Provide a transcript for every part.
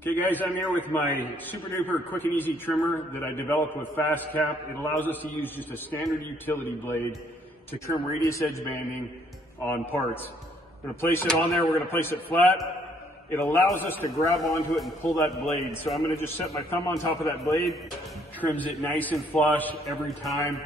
Okay guys, I'm here with my super duper quick and easy trimmer that I developed with FastCap. It allows us to use just a standard utility blade to trim radius edge banding on parts. We're gonna place it on there, we're gonna place it flat. It allows us to grab onto it and pull that blade. So I'm gonna just set my thumb on top of that blade, trims it nice and flush every time,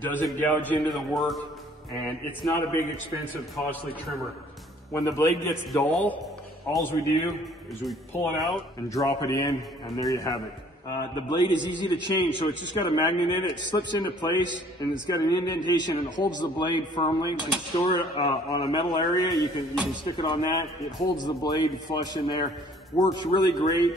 doesn't gouge into the work, and it's not a big expensive costly trimmer. When the blade gets dull, all we do is we pull it out and drop it in, and there you have it. Uh, the blade is easy to change, so it's just got a magnet in it. It slips into place, and it's got an indentation, and it holds the blade firmly. You can store it uh, on a metal area. You can you can stick it on that. It holds the blade flush in there. Works really great.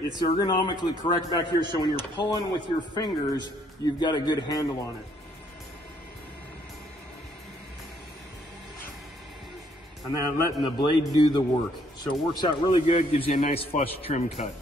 It's ergonomically correct back here, so when you're pulling with your fingers, you've got a good handle on it. And then letting the blade do the work. So it works out really good, gives you a nice flush trim cut.